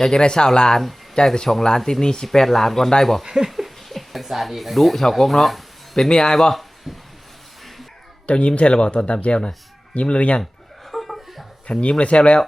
จ้าจะได้เช่าล้านจ่ายแต่ชองล้านที่นี่สิแปดล้านก่อนได้บ่กันซาดีดุชาวกงเนาะเป็นเมียอายบ่เจ้ายิ้มใช่หรือเปล่าตอนตามแจ้วนะยิ้มเลยหรือยังขันยิ้มเลยแช่วแล้ว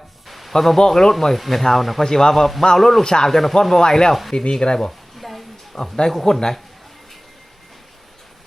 พอมาบอกกับรถมอยเมทาวนะพอชีว่าว่ามาเอารถลูกชาวเจ้านะพ่อนบ่ไหวแล้วทีนี้ก็ได้บ่ได้อ๋อได้คู่คนได้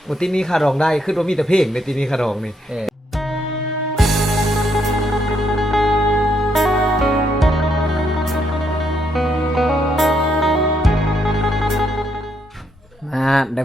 โอ้ทีนี้คาดองได้ขึ้นว่ามีแต่เพลงในทีนี้คาดองนี่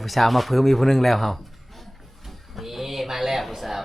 ผู้สาวมาเพิ่มอีกผู้หนึงแล้วเฮานี่มาแล้วผู้สาว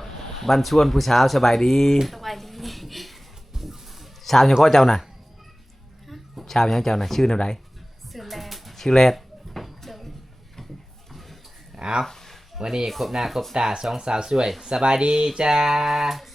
บันชวนผู้สาวสบายดีสบายดีสาวยังก็เจ้าน่ะสาวยังเจ้าน่ะชื่อแนวใดสื่อแลนชื่อแรดเดี๋ยวเอาวันนี้ครบหน้าครบตาสองสาวสวย สบายดีจ้า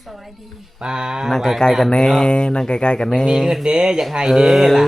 สบายดีมานั่งใกล้ๆกันแน่นั่งใกล้ๆกันแน่ มีเงินเด้อยากให้เด้เออ ล่ะ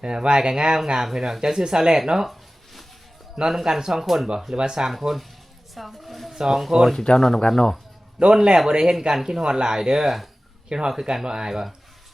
เออไหวกันงามงามพี่น้องเจ้าชื่อสาวแลดเนาะ นอนน้ำกันสองคนบ่หรือว่าสามคนสองคนสองคโอ้นยเจ้านอนนำกันเนาะโดนแล้วบ่ได้เห็นกันคิดฮอดหลายเด้อคิดฮอดคือกันบ่อายบ่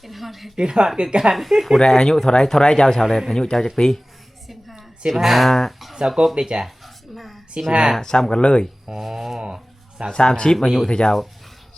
เป็นฮอดคิดฮอดคือกัน ผู้ใดอายุเท่าไรเท่าไรเจ้าชาวแรดอายุเจ้าจักปีสิบห้าสิบห้าสาวกกได้จ้ะสิบห้าสิบห้าซ้ำกันเลยอ๋อสาวสามชิปอายุเท่าเจ้า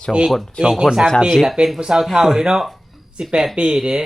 สองคนกสองคนกน่ะสามสามปีชิปก็เป็นผู้สาวเท่าเลยเนาะสิบแปดปีเด้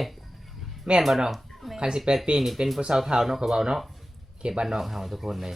แม่นบ่น้องแม่คันสิบแปดปีนี่เป็นผู้สาวเท่าเนาะเขาเบาเนาะ เขตบ้านนอกเฮาทุกคนเลย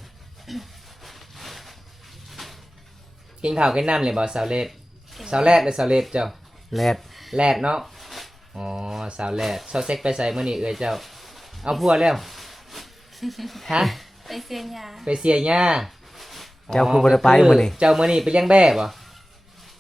กินข้าวกินน้ำเลยบ่สาวเลดสาวแรดหรือสาวเลดเจ้าแรดแรดเนาะอ๋อสาวแรดสาวเซ็กไปใส่มื้อนี้เอ้ยเจ้า เอาพัวแล้วฮะไปเซียนยาไปเสียหญ้าเจ้าคือบ่ได้ไปมื้อนี้เจ้ามื้อนี้ไปเลี้ยงแบ่บ่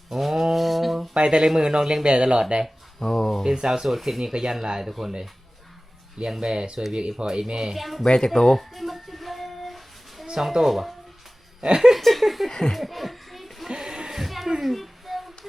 โอ้ไปแต่ละมือน้องเลี้ยงแบ่ตลอดได้โอ้เป็นสาวโสดคลิปนี้ก็ยันหลายทุกคนเลย เลี้ยงแบ่ช่วยเวียกอีพ่ออีแม่แบจักโตสองโตบ่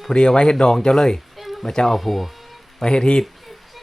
ผู้เดียวไว้เฮ็ดดองเจ้าเลยมาเจ้าเอาผัวไว้เฮ็ดฮีด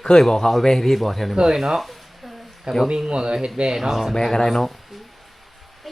เคยบอกเขาเอาไว้เฮ็ดฮีดบ่แถวนี้เคบ่ยเนาะเคยกับบ่มีงัวก็เฮ็ดแบ่อ๋อเนาะแบก็ได้เนาะ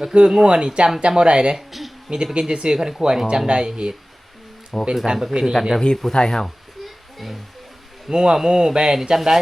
ก็คืองัวนี่จำจำบ่ได้เด้มีแต่ไปกินซื่อๆคันขวายนี่อ๋อจำได้เหตุโอ้เป็นคือกันตามประเพณีคือกันเนี่ยกับพี่ผู้ไทยเฮางัวหมูแบ่นี่จำได้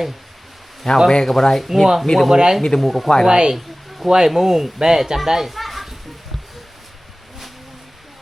เฮาแบก็บ่ได้งัวมีแต่หงัวบ่ได้ มีแต่หมูกับควายคได้วายควายหมูแบ่จำได้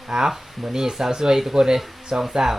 เอามื้อนี้สาวสวยทุกคนเลยสองสาว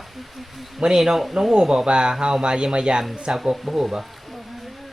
มื้อนี้น้องน้องฮู้บอกว่าเฮามาเยี่ยมมายามสาวกกบ่ฮู้บ่บ่ฮู้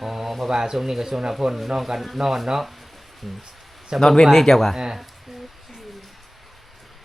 อ๋อเพราะว่าช่วงนี้ก็ช่วงหน้าฝนน้องก็นอนเนาะอืมนอนเว้นนี่เจ้าก่ะอ่า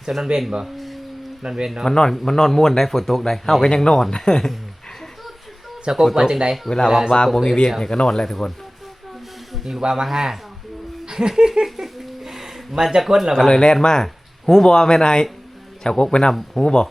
จะนอนเว้นบ่นอนเว้นเนาะมันนอนมันนอนม่วนได้ฝนตกได้เฮาก็ยังนอน สาวกกว่าจังไดเวลาว่างๆบ่มีเวียกเนี่ยก็นอนแล้วทุกคน มีว่ามาห้ามันจะคนเหรอก็เลยแล่นมาฮู้บ่ว่าแม่นไอชาวกกไปนำฮู้บ่บ่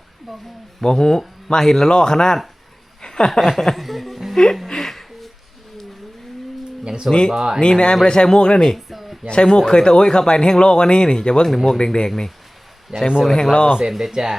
ฮู้บ่ฮู้มาเห็นแล้วล่อขนาดยังโสดนี่บ่นี่นายบ่ได้ใช้หมวกนั่นนี่โสดยังใช้หมวกเคยตะโอ้ยเข้าไปในแห้งโลกว่านี่นี่จะเบิ่งนี่หมวกแดงๆนี่ยังใช้หมวกในแห้งล่อโสด100%เด้อจ้า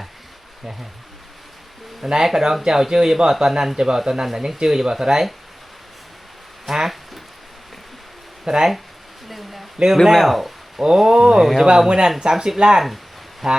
ตอนไหนกระดองเจ้าชื่ออย่าบอกตอนนั้นจะบอกตอนนั้นน่ะยังชื่ออย่าบอกเท่าไรฮะเท่าไรลืมแล้วลืมแล้วโอ้แล้ว จะบ่าวมื้อนั้น30ล้านถ้า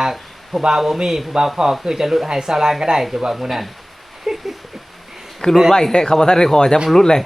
ผู้บ่าวบ่มีผู้บ่าวขอคือจะลดให้20ล้านก็ได้จะบ่าวมื้อนั้น คือรุดไว้แท้เขาบ่ทันได้ขอจำรุดเลย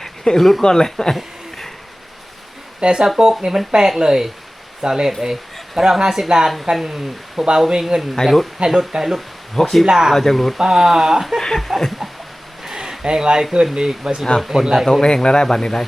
รุดก่อนเลย แต่สกกนี่มันแปลกเลยสาวเลดเอ้ยกระดอง50ล้านคันผู้บ่าวบ่มีเงินให้รุด ให้ลดก็ให้ลด 60 60ล้านเราจะรุดป้าแห้งไรขึ้นอีกบ่สิลอะดคนกระตกได้แห้งแล้วได้บัดนี้ได้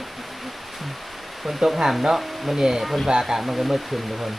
ฝนตกห่ามเนาะมื้อนี้ฝนฟ้าอากาศมันก็มืดขึ้นทุกคน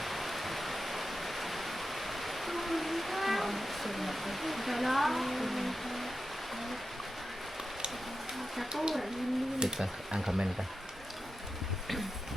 ปิดไปอ่านคอมเมนต์ไป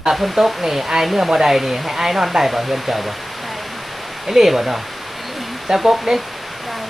อะฝนตกนี่อายเมื่อบ่ใดนี่ให้อายนอนได้บ่เฮือนเจ้าบ่ได้ไอ้เล่บ่เนาะเจ้ากกเด้ได้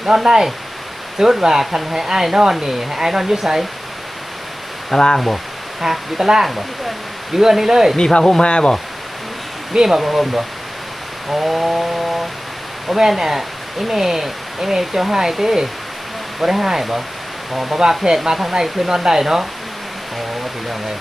นอนได้สมมุติว่าคันให้อายนอนนี่ให้อายนอนอยู่ไสตารางบ่ฮะอยู่ตารางบ่ที่เพิ่นอยู่เฮือนนี่เลยมีผ้าห่มห้าบ่มีบ่บ่ห่มบ่โอ้บ่แม่นน่ะอีเมอีเมเจ้าให้ติบ่ได้ให้บ่อ๋อเพราะว่าแขกมาทางในคือนอนได้เนาะโอ้พี่น้องเอ้ย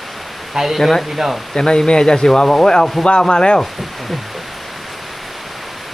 ใครได้เด้อพี่น้องจังได๋แม่เจ้าสิว่าว่าโอ้ยเอาผู้บ่าวมาแล้ว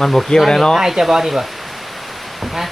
มันบ่เกี่ยวเลยเนาะอ้ายจะบอนี่บ่ ฮะ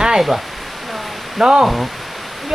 อ้ายบ่นอนน้องอ๋อโย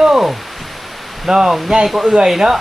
น้องใหญ่ก็เอื่อยเนาะ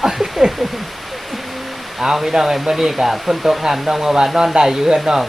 เอาพี่น้องไอ้เมื่อนี้กับฝนตกหันน้องมาว่านอนได้อยู่เฮือนน้อง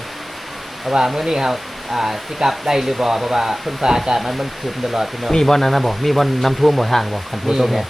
เพราะว่าเมื่อนี้ครับอ่าสิกลับได้หรือบ่เพราะว่าฝนฟ้าอากาศมันมันครึมตลอดพี่น้องมีบอลนั้นนะบอกมีบอลน้ำท่วมบ่ทางบอกคันฝนตกมีไงเนี่ย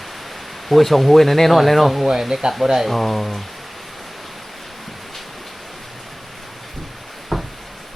หุยชงหุยนะแน่นอนเลยเนาะห่วยได้กลับบ่ได้อ๋อ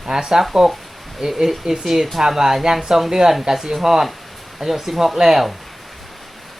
อ่าซับกก อีอีอีซีถามว่าย่างสองเดือนกับสิฮอดอายุ16แล้ว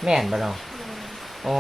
แม่นบ่น้องอ๋อ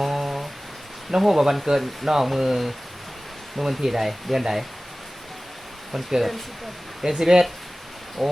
น้องฮู้ว่าวันเกิดน้องมือมือวันที่ใดเดือนใดวันเกิด เดือนสิบเอ็ดโอ้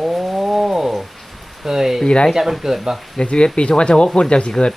เคยปีใด จัดวันเกิดบ่เดือนสิบเอ็ดปีชงวันชงพุ่นเจ้าสิเกิด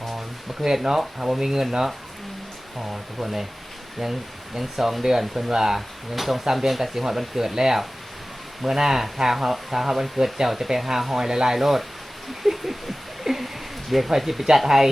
อ๋อบ่เคยเฮ็ดเนาะหาบ่มีเงินเนาะ อ๋อทุกคนเลย ยังยังสองเดือนเพิ่นว่ายังสองสามเดือนก็สิฮอดวันเกิดแล้ว เมื่อหน้าถ้าเฮาถ้าเฮาวันเกิดเจ้าจะไปหาหอยหลายๆโลดเดี๋ยวค่อยสิไปจัดให้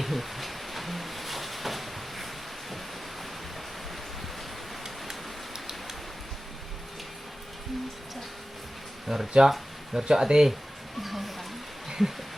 Ngerjok, ngerjok ati. อิ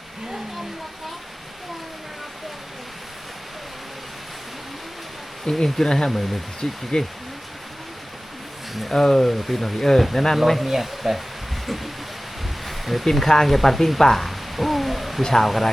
งอิงจุดนะฮะเหมือนเหมือนชิกิกิเออปีนหน่อยเออนั่นนั่นไหมเมียไปเออปิ้นข้างจะปันปิ้งป่าผู้ชาวก็ได้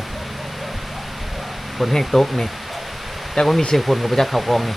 คนแห้งโต๊กนี่แต่ว่ามีเสียงคนกับประจักษ์เขากองนี่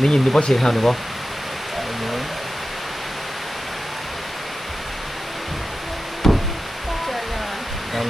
นี่ยินดีเพราะเสียงเฮาหรือเปล่า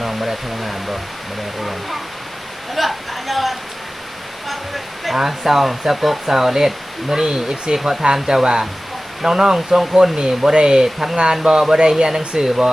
น้องๆไม่ได้ทำงานบ่ไม่ได้เรียน อะเสาเสากกเสาเล็ดมื้อนี้ FC ขอถามเจ้าว่าน้องๆสองคนนี่บ่ได้ทำงานบ่บ่ได้เรียนหนังสือบ่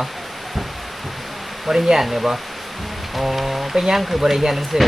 บ่ได้เรียนเลยบ่อ๋อเป็นหยังคือบ่ได้เรียนหนังสือ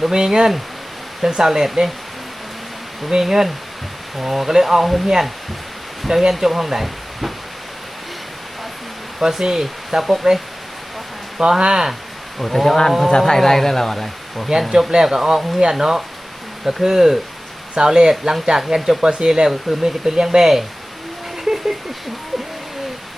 บ่มีเงินเพิ่นเสาเล็ดเด้บ่มีเงินอ๋อก็เลยออกโรงเรียนเจ้าเรียนจบห้องใดป .4 เสากกเด้ป .5 โอ้แต่เจ้าอ่านภาษาไทยได้แล้วเราอะไรเรียนจบแล้วก็ออกโรงเรียนเนาะก็คือสาวเลดหลังจากเรียนจบป .4 แล้วก็คือมีจะไปเลี้ยงแบ่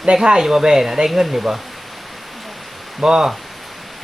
ได้ค่าอยู่บ่แบ่นะได้เงินอยู่บ่บ่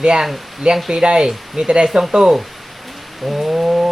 เลี้ยงเลี้ยงฟรีได้ มีแต่ได้ส่งตู้โอ้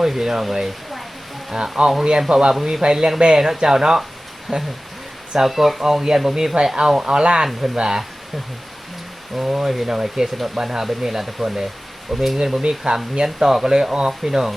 ยพี่น้องเอ้ยอ่าออกโรงเรียนเพราะว่าบ่มีไผเลี้ยงแบ่เนาะเจ้าเนาะสาวกกออกโรงเรียนบ่มีไผเอาเอาล้านเพิ่นว่า โอ้ยพี่น้องไอ้เคสนดบ้านเฮาเป็นนี่ล่ะทุกคนเลยบ่มีเงินบ่มีคำเฮียนต่อก็เลยออกพี่น้อง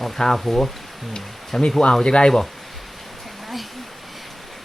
ออกทาผู้อืมฉันมีผู้เอาจะได้บ่แข็งได้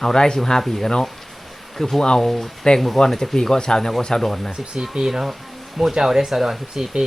เอาได้สิบห้าปีกันเนาะคือผู้เอาแตงมือก้อนน่ะจักปีก็ชาวเนี่ยก็ชาวโดนนะ14ปีเนาะหมู่เจ้าได้สะดอน14ปี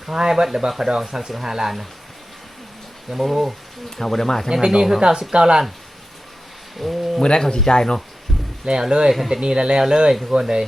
เขาให้เบิดหรือบ่ขะดอง35ล้านนะยังบ่ฮู้เอาบ่ได้มาทำยังงานเป็นหนี้คือดอก99ล้านโอ้มือได้เขาสิจ่ายเนาะแล้วเลยคันเป็นหนี้แล้วแล้วเลยทุกคนเลย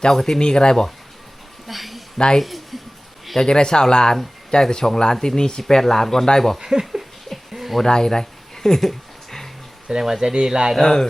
เจ้ากระติดหนี้ก็ได้บ่ได้ได้เจ้าจะได้เช่าล้านจ่ายแต่ชองล้านติดหนี้สิบแปดล้านก่อนได้บ่โอ้ได้ได้ แสดงว่าใจะดีหลายเอเนาะอ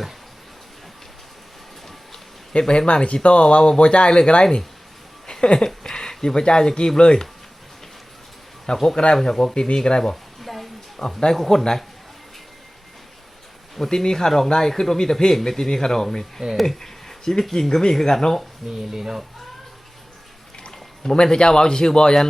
เฮ็ดไปเฮ็ดมาในชิโต้ว่าบ่บ่จ่ายเลยก็ได้นี่สิบ่จ่ายจะกีบเลยชาวโคกก็ได้บ่ชาวโคกติดหนี้ก็ได้บ่ได้อ๋อได้ทุกคนได้โอ้ติดหนี้ค่าดองได้ขึ้นว่ามีแต่เพลงในติดหนี้ค่าดองนี่ เออ ชีวิตจริงก็มีคือกันเนาะมีลีเนาะโมเมนต์ที่เจ้าเว้าชื่อบ่ยัน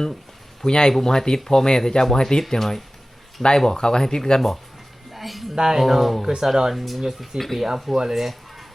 ผู้ใหญ่ผู้บ่ให้ติดพ่อแม่ที่เจ้าบ่ให้ติดจังหน่อยได้บ่เขาก็ให้ติดคือกันบ่ ได้ได้เนาะโอ้ คือสะดอนอายุ14ปีเอาพัวเลยเด้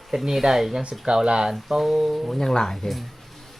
เป็นหนี้ได้ยัง19ล้านโป้โอ้ยังหลายเลย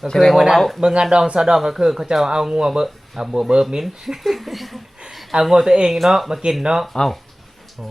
ก็แสคือดงว่าวันนั้นเราเบิ่งงานดองซาดองก็คือ เขาจะเอางัวเบอเอาบัวเบิร์มิ้น เอางัวตัวเองเนาะมากินเนาะเอ้าโอ้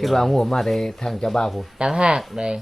คิดว่าเอาหัวมาแต่ทางเจ้าบ่าวพูด ต่างหากเลย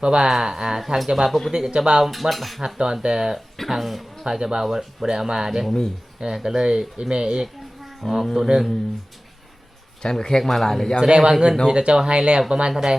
เพราะว่าอ่าทางเจ้าบ่าวปกติเจ้าบ่าวมัดหัดตอนแต่ทางฝ่ายเจ้าบ่าวบ่บ่ได้เอามาเด้บ่มีเออก็เลยอีเมอีกออกตัวหนึงอืมฉันก็แขกมาหลายเลยอย่แสดงว่าเงินให้ที่กิเจ้าให้แล้วประมาณเท่าใด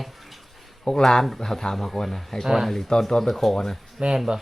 หกล้านเขาถามมาก่อนนะให้ก่อนอ่า อะไรตอนตอนไปขอนะแม่นบ่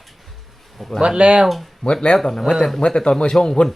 หกล้านหมดแล้ว หมดแล้วตอนนั้นหมดแต่เออ หมดแต่ตอนเมื่อช่วงพุ่น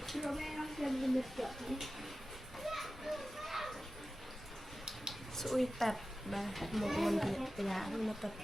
สุยตัดบาหมกมันเดียดไปยามันตัดเ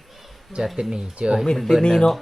จะติดหนี้เจอโอ้มีติดหนี้เนาะ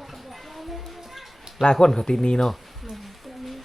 หลายคนเขาติดหนี้เนาะ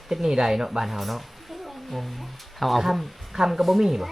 ติดหนี้ใดเนาะบ้านเฮาเนาะเอาเอาคำคำก็บ่มีบ่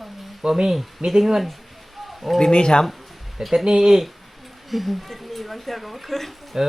ตรงนี้บ่มีมีแต่เงินโอ้ติดหนี้ช้แต่เต็ดหนี่อีกติดหนีบางเทื่อก็บ่คืนเอ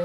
อ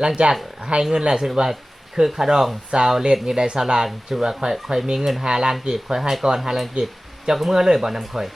หลังจากให้เงินแล้วสุดว่าคือคาดองซาวเลดนี่ได้ซาวล้านสุดว่าค่อยค่อยมีเงิน5ล้านกีบค่อยให้ก่อน5ล้านกีบเจ้าก็เมื่อเลยบ่นำค่อย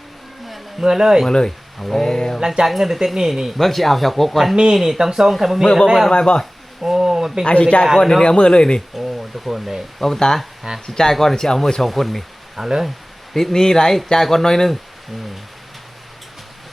เมื่อเลยเมื่อเลยมาเลยเอาแล้วหลังจากเงินเต็ดหนี่นี่เบิ่งสิเอาชาวกกก่อคันนมีนี่ต้องส่งคันบ่มีเมื่อบ่ก็เบิ่งแล้วทำไมบ่โอ้มันเป็นไอ้สิจ่ายก่อนนี่เอามือเลยนี่โอ้ทุกคนเลยบ่บุญตาฮะสิจ่ายก่อนสิเอามือสองคนนี่เอาเลยติดหนี้ไรจ่ายก่อนหน่อยหนึงอืม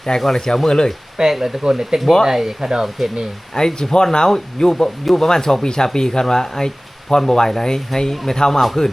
จ่ายก่อนแล้วสิเอามือเลย แปลกเลยทุกคนเลยเต็ดหบ่ นี่ได้คาดองเขตนี่ไอ้สิพรหนาวอยู่บ่อยู่ประมาณ2ปีชาปีคันว่าไอ้พรบ่ไหวแล้วให้ให้แม่เฒ่ามาเอาคืน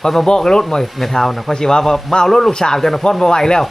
พอยมาบอกกับรถหม่อยแม่เฒ่านะเพราะสิว่าว่ามาเอารถลูกสาวจังนะพรบ่ไหวแล้ว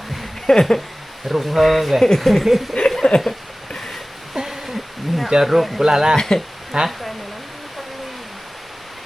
รุงเฮิงเลยจะรุกบุลาล่าฮะใจในนั้นต้องมี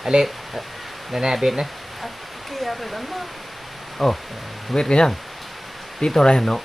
อะไรเอ่อแน่ๆเบ็ดนะอะเกลียร์ไปแล้วเนาะโอ้เม็ดกันยังติดเท่าไหร่หั่นเนาะ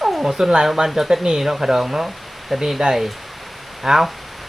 โอ้โหส่วนหลายของมันเจะเต็ดหนี่เนาะคาดองเนาะเต็ดหนี่ได้เอา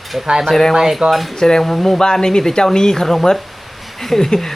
ไปขายมันไปก่อนแสดงว่าหมู่บ้านนี่มีแต่เจ้าหนี้ครับทั้งหมด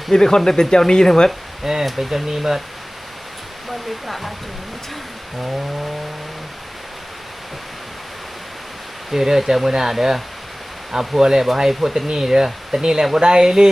มีแต่คนได้เป็นเจ้าหนี้ทั้งหมดเออเป็นเจนนี่เมื่อ บ่มีพระมาถึงจ้ะโอ้เจอเด้อเจอมือหน้าเด้อเอาพัวเลยบอกให้พูดเต็ดหนี่เด้อเต็ดหนี่แหละบ่ได้ลิ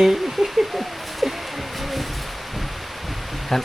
คัน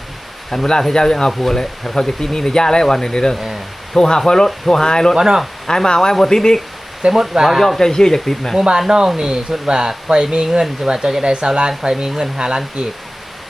คันเวลาเขาเจ้ายังเอาผัวเลยคันเขาจะติดหนี้ในย่าแล้ววันหนึงนี่เด้อเออโทรหาคอยรถโทรหาไอ้รถวะเนาะไอ้มาเอาไอ้บ่ติดอีกสมมติว่าเรายอกใจชื่อจากติดนะหมู่บ้านน้องนี่ชุดว่าค่อยมีเงินใช่ว่าเจ้าจะได้สาวล้านค่อยมีเงินหาล้านกีบ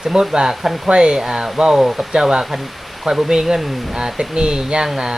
สมมติว่าคันค่อยอ่าเว้ากับเจ้าว่าคันค่อยบ่มีเงินอ่าเต็กนี่ย่างอ่า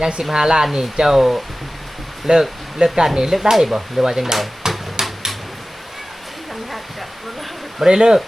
ย่าง15ล้านนี่เจ้าเลิกเลิกกันนี่เลิกได้บ่หรือว่าจังใดทำหักกับบ่ได้บ่ได้เลิก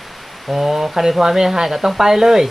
อ๋อคันที่พ่อแม่ให้ก็ต้องไปเลย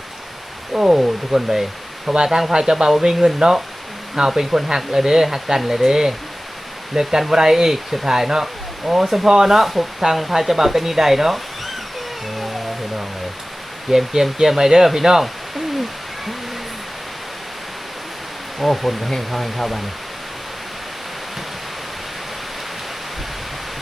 โอ้ทุกคนเลยเพราะว่าทางฝ่ายเจ้าบ่าวบ่มีเงินเนาะเฮาเป็นคนหักเลยเด้หักกันเลยเด้เลิกกันบ่ได้อีกสุดท้ายเนาะโอ้สมพอเนาะพวกทางฝ่ายเจ้าบ่าวเป็นนี่ใดเนาะ เกมเกมเกมไมเดอร์พี่น้อง โอ้ฝนก็แห้งเข้าแห้งเข้าบ้านนี่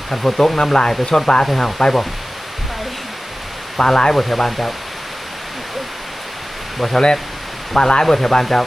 คันฝนตกน้ำลายไปช้อนปลาใช่เฮาไปบ่ไปปลาร้ายบ่แถวบ้านเจ้าบ่แถวแรกปลาร้ายบ่แถวบ้านเจ้า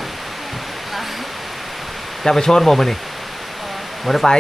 เจ้าไปชนบ่มื้อนี่บ่ได้ไป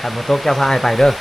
คันฝนตกเจ้าพาให้ไปเด้อ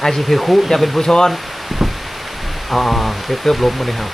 ไอ้สิคือคู่จะเป็นผู้ชน อ๋อๆเกือบเกือบล้มมื้อนี้เฮา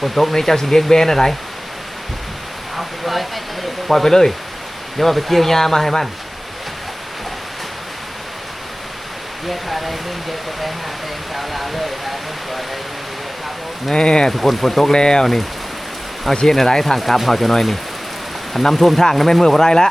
ฝนตกนี่เจ้าสิเลี้ยงแบนอะไรปล่อยไปเลยปล่อยไปเลยเดี๋ยวว่าไปเกี่ยวยามาให้มันเรียกอะไรเงินเยอะก็ไปหาแตงสาวลาวเลยนะเงินตัวอะไรเงินเยอะครับผมแม่ทุกคนฝนตกแล้วนี่ เอาเชียนอะไรทางกลับเฮาจะหน่อยนี่คันน้ำท่วมทางนั่นแม่นมือบ่ได้ละ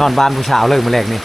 นอนบ้านผู้สาวเลยมื้อแรกนี่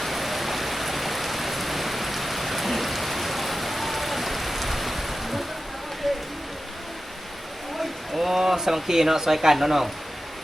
โอ้สมังคีเนาะซอยกันเนาะน้อง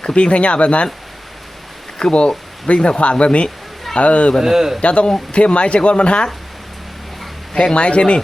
คือปิ้งทางหญ้าแบบนั้น คือบ่ปิ้งทางขวางแบบนี้ เออแบบนั้นจะต้องเทมไม้ใช่ก่อนมันฮักแท่งไม้ใช่นี่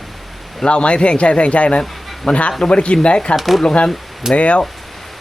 เราไม้แท่งใช่แท่งใช่นั้น มันฮักเราไม่ได้กินได้ขาดพุดลงทันแล้ว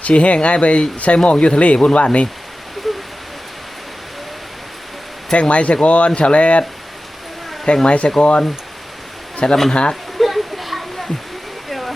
ชีแห้งไอ้ายไปใช้หมองอยู่ทะเลพุ่นว่านนี่ แท่งไม้ใช่ก่อนชาวแรดแท่งไม้ใช่ก่อนใช่แล้วมันฮักเดี๋ยวว่า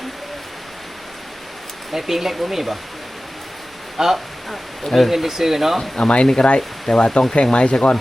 ในปิงเล็กบ่มีบ่เออบ่มีเงินไปซื้อเนาะเอาไม้นี่ก็ได้ แต่ว่าต้องแท่งไม้ใช่ก่อน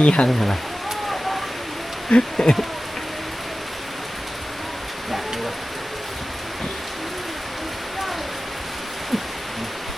ที่ยังอะไรอยากดูว่า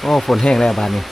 โอ้ฝนแห้งแล้วบานนี้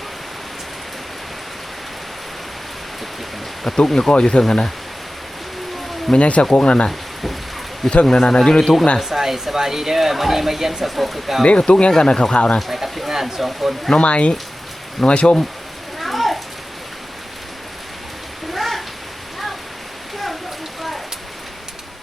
จิกๆกันกระตุกอยู่ก็อยู่เทิงกันนะมันยังสะกกนั่นน่ะอยู่เทิงนั่นน่ะนะอยู่ในตุกน่ะใส่สบายดีเด้อมื้อนี้มาเยี่ยมสะโกกคือเก่าเด็กกระตุกยังกันนะขาวๆนะไปกับทีมงานสองคนหน้องไม้หน้องไม้ชม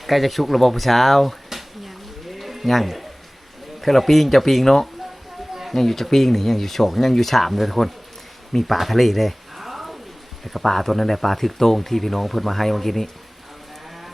ใกล้จะชุกระบบผู้เช้ายังยังคือเราปิ้งจะปิ้งเนาะยังอยู่จะปิ้งนี่ยังอยู่โฉกยังอยู่ฉามเลยทุกคน มีปลาทะเลเลยแล้วก็ปลาตัวนั้นแหละปลาถึกโตงที่พี่น้องเพิ่นมาให้เมื่อกี้นี้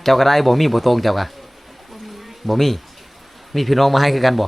เจ้าก็ได้บ่มีบ่โตงเจ้าก็บ่มีบ่มี มีพี่น้องมาให้คือกันบ่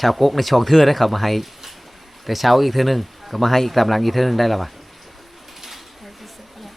ชาวกกในช่องเทื่อได้เขามาให้ แต่เช้าอีกเทื่อนึงก็มาให้อีกตามหลังอีกเทื่อนึงได้แล้วว่ะ ใครจะสักอย่าง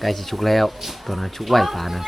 ใกล้สิชุกแล้ว ตัวนั้นชุกไหวปลานั้น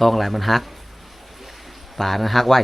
ต้องหลายมันฮักปลานั้นฮักไหว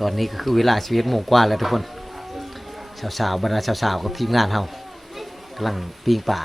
ตอนนี้ก็คือเวลาชีวิตโมงกว่าแล้วทุกคนสาวๆบรรดาสาวๆกับทีมงานเฮากำลังปิ้งป่า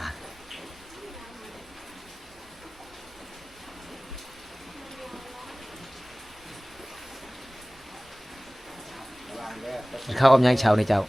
กินข้าวกับยังเช้าในเจ้า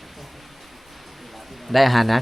ได้อาหารนะ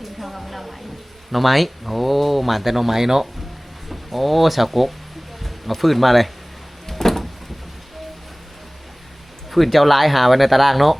กินข้าวกับน้ำไหมหน่อไม้ โอ้หมานแต่หน่อไม้เนาะ โอ้สาวกกเอาฟืนมาเลย ฟืนเจ้าลายหาไว้ในตารางเนาะ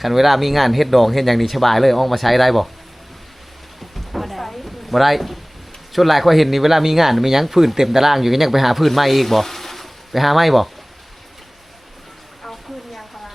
คันเวลามีงานเฮ็ดดองเฮ็ดอย่างนี้สบายเลยเออกมาใช้ได้บ่บ่ได้บ่ได้ช่วงหลายข้อยเห็นนี่เวลามีงานมีหยังฟืนเต็มตารางอยู่ก็ยังไปหาฟืนใหม่อีกบ่ไปหาใหม่บ่เอาคืนยางพารา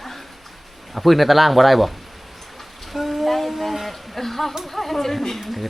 เอาฟืนในตารางบ่ได้บ่ได้แต่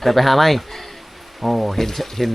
แต่ไปหาใหม่โอ้เห็นเห็น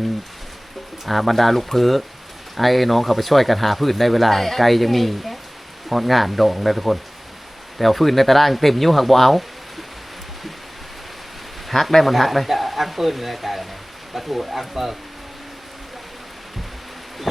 อ่าบรรดาลูกเพิกไอ้น้องเขาไปช่วยกันหาฟืนได้เวลา ไกลยังมีฮอดงานดองได้ทุกคน แต่ฟืนในตารางเต็มยู่หักบ่เอาฮักได้มันฮักได้อังเปิลอะไรกันนะปลาทูอังเปิล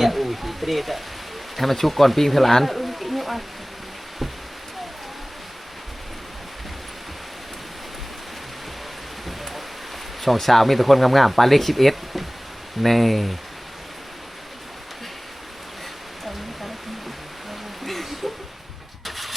อย่าอูสีเตรียะให้มันชุกก่อนปิ้งเทละอัน เออกินอยู่อะ ช่องเช้ามีแต่คนงามๆปลาเล็ก11แน่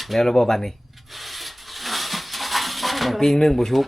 แล้วระบบบันนี้น้องปิ้งนึ่งบุชุก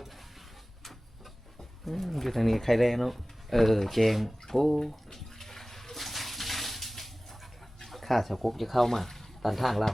อยู่ทางนี้ใครได้เนาะเออเจงโอ้ข้าสาวกกจะเข้ามาตันทางเรา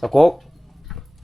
สาวกก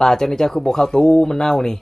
ป่าเจ้านี่เจ้าคือบ่เข้าตู้มันเน่านี่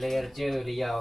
เลเจอร์เดียว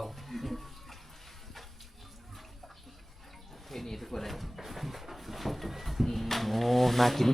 เห็นนี่ทุกคนเลยอืมโอ้น่ากิน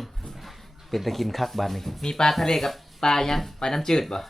เป็นตะกินคักบานนี่มีปลาทะเลกับปลายังปลาน้ำจืดป่ะ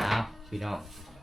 อ้าวพี่น้อง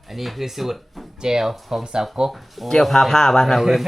อันนี้คือสูตรเจลของสาวกกเจียวพาผ้าบ้านเราเอิ้น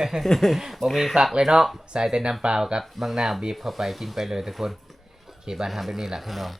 บ่มีฝักเลยเนาะ ใส่แต่น้ำเปล่ากับบางน้ำบีบเข้าไปกินไปเลยทุกคนเขบ้านทำแบบนี้แหละพี่น้อง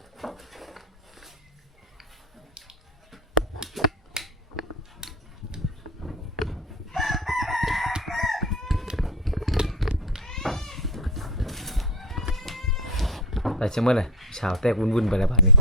ไปเชื่อเมื่อไหร่ชาวแตกวุ่นๆไปแล้วบานนี้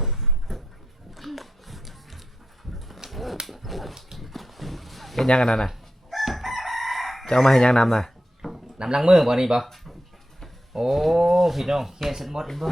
เห็นยังกันนั่นน่ะจะเอามาให้ยังนำน่ะน้ำล้างมือบ่นี่บ่โอ้พี่น้องแค่ฉันหมดเองบ่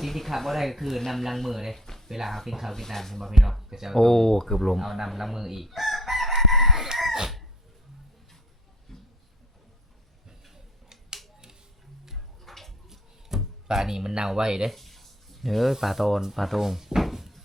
สิ่งที่ขาดบ่ได้ก็คือน้ำล้างมือเลยเวลาเอากินข้าวกินน้ำใช่บ่พี่น้องก็จะโอ้เกือบลมเอาน้ำล้างมืออีก ปลานี่มันเน่าไว้เด้เอ้ยปลาโตนปลาโตง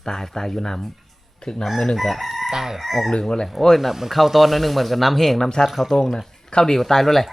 ตายตายอยู่น้ำถึกน้ำนิดนึงกะใต้เหรอออกเหลืองแล้วแหละโอ้ยน่ะมันเข้าตอนนิดนึงเหมือนกับน้ำแห้งน้ำชัดเข้าโต้งนะเข้าดีกว่าตายแล้วแหละ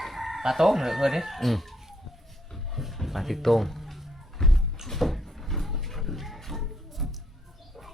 ปลาโต้งเหรอเพื่อนเด้อืมปลาถึกโต้ง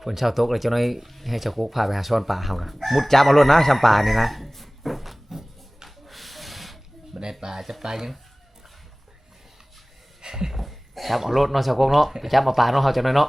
ฝนชาวโต๊กเลยเจ้าน้อยให้เจ้ากุ๊กพาไปหาช้อนปลาเฮานะมุดจับเอารถนะชำปลานี่นะบ่ได้ปลาจะปลายัง จับเอารถเนาะชาวกุ๊กเนาะไปจับมาปลาเนาะเฮาเจ้าน้อยเนาะ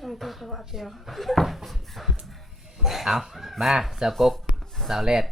อืมตัวตัวเดียวเอามาสาวกกสาวแรด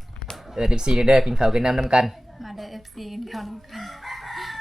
เออ14เด้อกินข้าวกินน้ำน้ำกันมาเด้อ FC กินข้าวน้ำกัน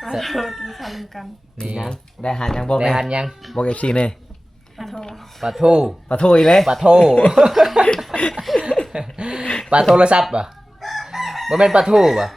มาโทรกินข้าวรวมกันนี่ยังได้หายังบอกได้เลยหันยังบอกเอฟซีเนี่ยมาโทรปลาทูปลาทูอีกเลยปลาโทปลาโทรศัพท์ป่ะบ่แม่นปลาทูป่ะ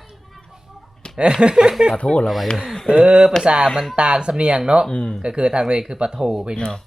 ปลาทูเราไว้อยู่เออ ภาษามันต่างสำเนียงเนาะอืมก็คือทางเลยคือปลาทูพี่เนาะ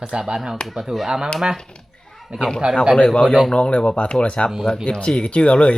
ภาษาบ้านเฮาคือปลาทูเอามามามามากิเอานข้าวเอาด้วยกัก็นเลยเว่าทุกคนย่องน้องเลยว่าปลาทูระชับนี่ก็พี่เอน้ฟองซีก็ชื่อเอาเลย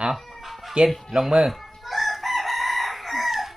เอากิน ลงมือ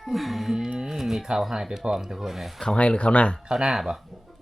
อืมมีข้าวหายไปพร้อมทุกคนเลยเขาให้หรือเขาหน้า ข้าวหน้าป่ะ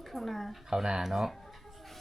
เข้านาข้าวหน้าเนาะ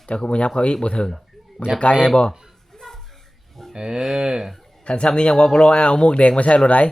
เจ้าคุณบุญยับเขาอีกบ่ถึงมันจะไกลไงบ่ เออ คันซ้ำนี้ยังว่าบ่รอเอาหมูกแดงมาใช้รถได้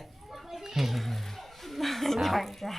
อยากจะ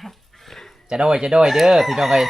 จะโดยจะโดยเด้อพี่น้องเอ้ย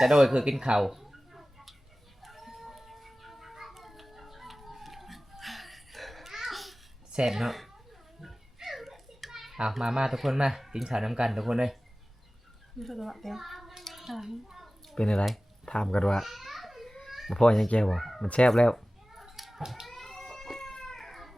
จะโดยคือกินข้าวแซ่บเนาะเอามามาทุกคนมากินข้าวน้ำกันทุกคนเลยไม่รู้ว่าเต็มเป็นอะไรถามกันว่าบ่พ่อยังแก้วบ่มันแซ่บแล้ว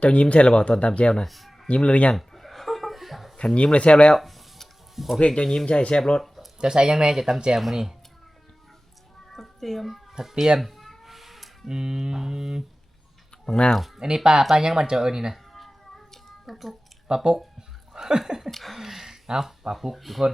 เจ้ายิ้มใช่หรือเปล่าตอนตามแก้วนะยิ้มหรือยังคันยิ้มเลยแซ่บแล้วขอเพียงเจ้ายิ้มใช่แซ่บรสจะใส่ยังไงจะตำแจวมานี่กับเตรียมผักเตี้ยมอืมบังนาวอันนี้ปลาปลายังมันเจอเออนี่นะปุ๊บปุ๊บปลาปุ๊ก เอาปลาปุ๊กทุกคน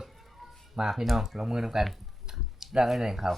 มาพี่น้องลงมือทำกันร่างไอ้แหล่งเขา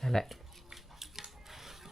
นั่นแหละ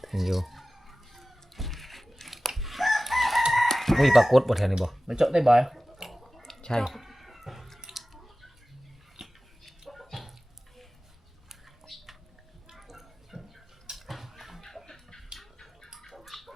ถึงอยู่ มีปลากดบ่แทนนี่บ่มันเจาะได้บ่อยใช่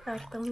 ตักต้อง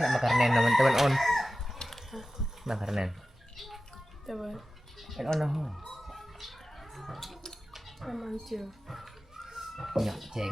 นั่นมาการแนนนะมันจะมันอ่อนมาการแนน แต่ว่า เป็นอ่อนนะฮะ ประมาณเจียว ห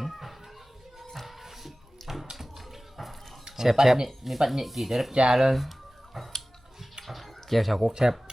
ยักเจ๋งแซ่บปัดแซ่บนี่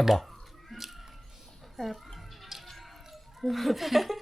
นี่ปัดนี่กี่จะรับเลยแก้วชาวกกแซ่บแค่บ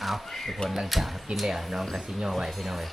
เอาทุกคนหลังจากกินแล้วน้องกันซิโยไว้พี่น้องเลย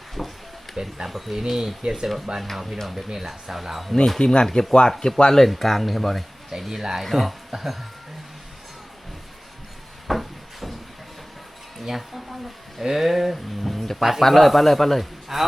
เป็นตามประเพณีเพียรสรบบ้านเฮาพี่น้องแบบนี้แหละสาวลาวนี่ทีมงานเก็บกวาดเก็บกวาดเล่นกลางนี่ให้บ่นี่ใจดีหลายเนาะเนี่ยเอออืมจะปัดปัดเลยปัดเลยปัดเลยเอา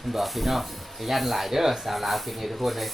มันบอกพี่น้องขยันหลายเด้อสาวลาวสิ่งนี้ทุกคนเลย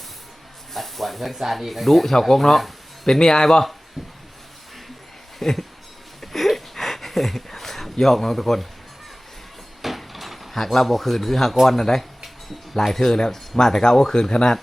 ปัดกวาดเพื่อนซาดีดุชาวกงเนาะเป็นมีอายบ่ยอกเนาะทุกคน หากเราบ่คืนคือหากก้อนนั่นได้หลายเธอแล้ว มาแต่ก็ว่าคืนขนาด